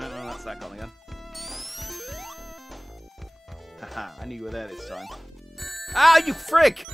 What's that gone again? Haha, I knew you were there this time. Ah, you frick!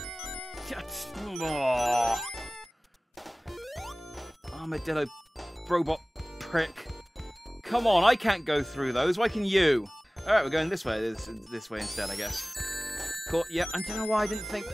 Armadillo robot prick. Come on, I can't go through those. Why can you? Alright, we're going this way. This, this way instead, I guess. Cool. Yeah, I don't know why I didn't think...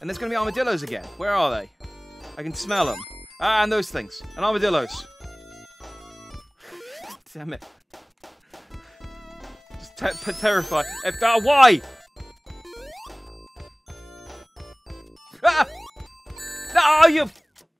And there's going to be armadillos again. Where are they? I can smell them. Ah, and those things. And armadillos. Damn it. Just te terrified. Uh, why? Ah! Oh, you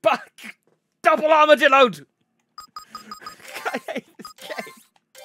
fuck! Double armadilloed! I